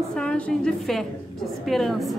mensagem de fé, de esperança.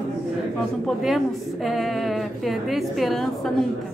Nós não podemos é, perder esperança nunca.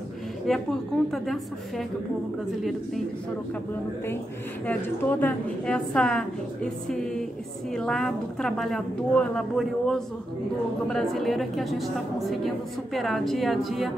E é por conta dessa fé que o povo brasileiro tem, que o sorocabano tem, é, de toda essa esse, esse lado trabalhador, laborioso do, do brasileiro é que a gente está conseguindo superar dia a dia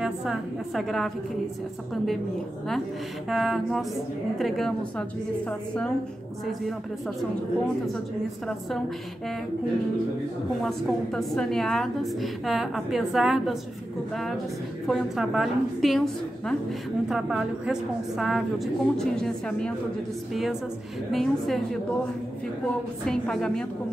essa, essa grave crise, essa pandemia. Né? É, nós entregamos a administração, vocês viram a prestação de contas, a administração é, com, com as contas saneadas, é, apesar das dificuldades, foi um trabalho intenso, né? um trabalho responsável de contingenciamento de despesas, nenhum servidor ficou sem pagamento, como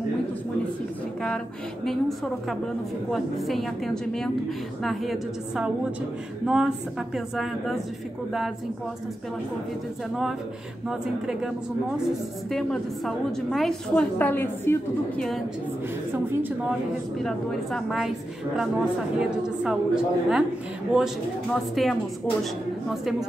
muitos municípios ficaram, nenhum sorocabano ficou sem atendimento na rede de saúde. Nós, apesar das dificuldades impostas pela Covid-19, nós entregamos o nosso sistema de saúde mais fortalecido do que antes. São 29 respiradores a mais para a nossa rede de saúde. Né? Hoje, nós temos, hoje, nós temos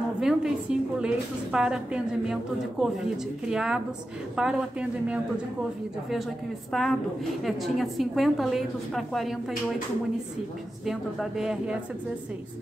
95 leitos para atendimento de Covid, criados para o atendimento de Covid. Veja que o Estado é, tinha 50 leitos para 48 municípios, dentro da DRS 16.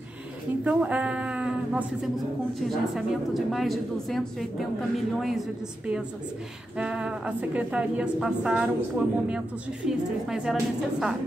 Então, é, nós fizemos um contingenciamento de mais de 280 milhões de despesas. É, as secretarias passaram por momentos difíceis, mas era necessário.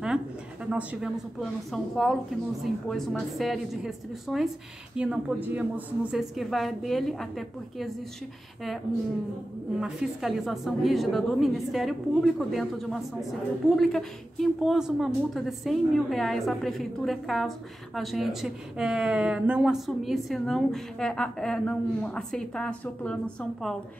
Né? Nós tivemos o Plano São Paulo, que nos impôs uma série de restrições e não podíamos nos esquivar dele, até porque existe é, um, uma fiscalização rígida do Ministério Público dentro de uma ação civil pública que impôs uma multa de 100 mil reais à Prefeitura caso a gente é, não assumisse, não, é, é não aceitasse o Plano São Paulo.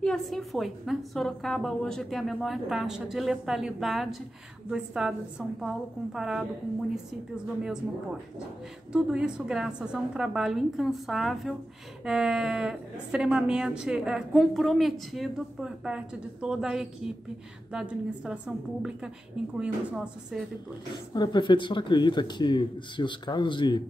E assim foi. Né? Sorocaba hoje tem a menor taxa de letalidade do estado de São Paulo comparado com municípios do mesmo porte. Tudo isso graças a um trabalho incansável, é, extremamente é, comprometido por parte de toda a equipe da administração pública, incluindo os nossos servidores. Olha, prefeito, a senhora acredita que se os casos de,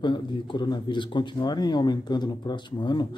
de coronavírus continuarem aumentando no próximo ano,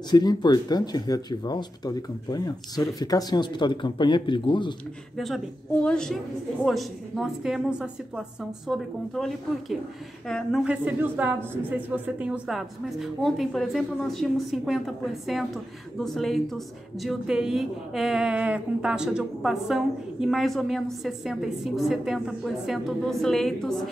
seria importante reativar o hospital de campanha? Ficar sem o hospital de campanha é perigoso? Veja bem, hoje, hoje nós temos a situação sob controle porque é, não recebi os dados, não sei se você tem os dados, mas ontem, por exemplo, nós tínhamos 50% dos leitos de UTI é, com taxa de ocupação e mais ou menos 65, 70% dos leitos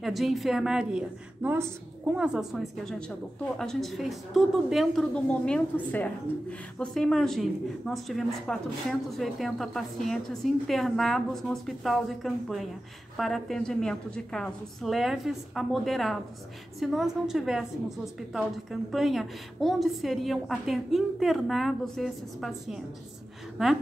é, de enfermaria. Nós com as ações que a gente adotou, a gente fez tudo dentro do momento certo. Você imagine, nós tivemos 480 pacientes internados no hospital de campanha para atendimento de casos leves a moderados. Se nós não tivéssemos o hospital de campanha, onde seriam internados esses pacientes? Né?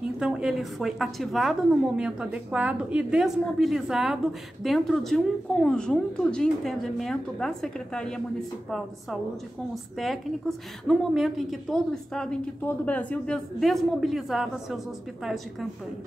Então, ele foi ativado no momento adequado e desmobilizado dentro de um conjunto de entendimento da Secretaria Municipal de Saúde com os técnicos, no momento em que todo o Estado, em que todo o Brasil des desmobilizava seus hospitais de campanha.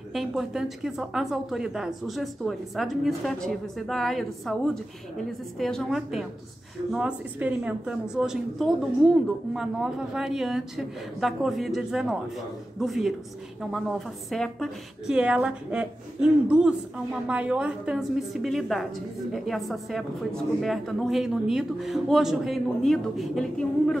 É importante que as autoridades, os gestores administrativos e da área de saúde, eles estejam atentos. Nós experimentamos hoje em todo o mundo uma nova variante da Covid-19 do vírus. É uma nova cepa que ela é, induz a uma maior transmissibilidade. Essa cepa foi descoberta no Reino Unido. Hoje o Reino Unido ele tem um número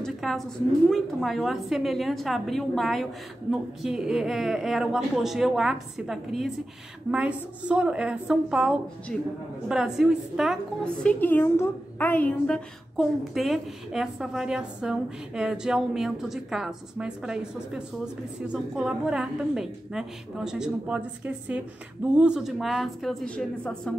de casos muito maior, semelhante a abril, maio, no, que é, era o apogeu, o ápice da crise. Mas é, São Paulo, digo, o Brasil está conseguindo ainda conter essa variação é, de aumento de casos. Mas para isso as pessoas precisam colaborar também, né? Então a gente não pode esquecer do uso de máscaras, higienização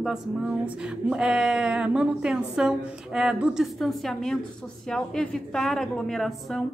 das mãos, é, manutenção é, do distanciamento social, evitar aglomeração.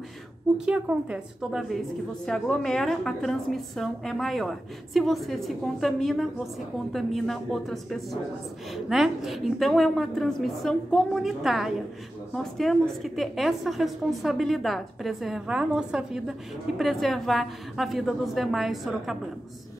O que acontece? Toda vez que você aglomera, a transmissão é maior. Se você se contamina, você contamina outras pessoas, né? Então é uma transmissão comunitária. Nós temos que ter essa responsabilidade, preservar a nossa vida e preservar a vida dos demais sorocabanos.